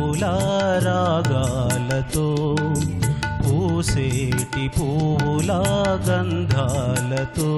పూల రాగాలతో పూసేటి పూల గంధాలతో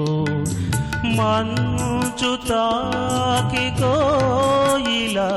మంచు తాకి కోయిలా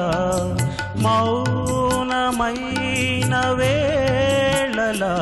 మౌనమైన వేళలా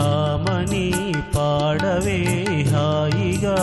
ఆమని పాడవే హాయిగా.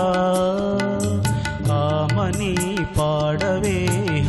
ఆమని పాడవే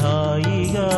హాయిగా.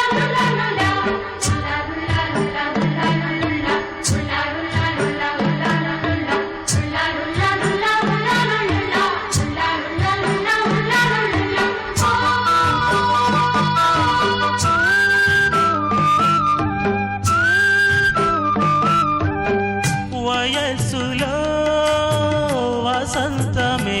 వసంతమే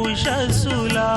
ఉషసులా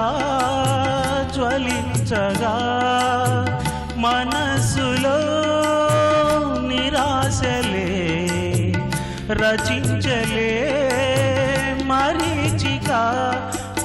జ్వలించగా మనసులో నిరాశలే రచించలే మరీచిక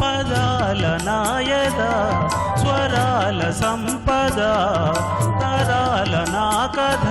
పదాల నాయద స్వరాల సంపద తరాల నా కథ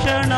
క్షణ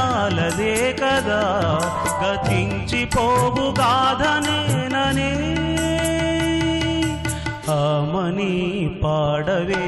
పోవు గాథనేననే ఆమని పాడవే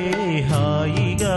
హాయిగా.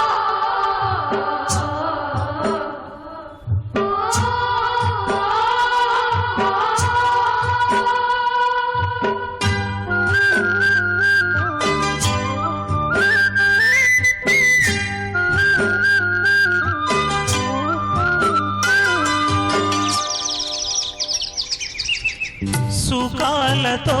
సుఖాలతో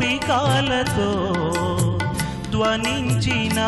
పికాలతో ధ్వనించిన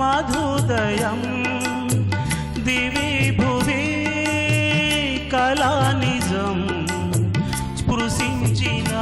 మధుదయం దివి భువి కళానిజం స్పృశించిన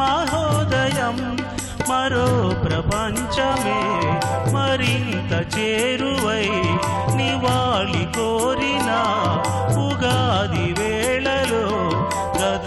మహోదయం. మరో ప్రపంచమే మరింత చేరువై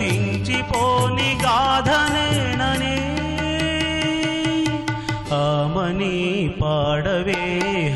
గతించిపోని గాధనేనని ఆమని పాడవే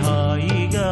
హాయిగా.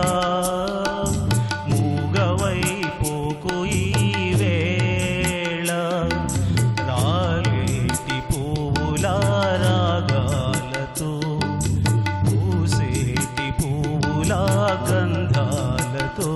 మూగవై పోకు రాలేటి పువ్వుల రాగాలతో పూసేటి పువ్వుల గంధాలతో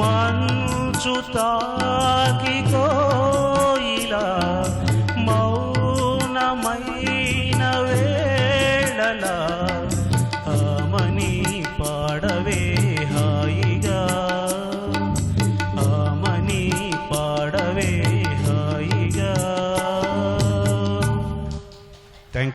మంచుతాకి కో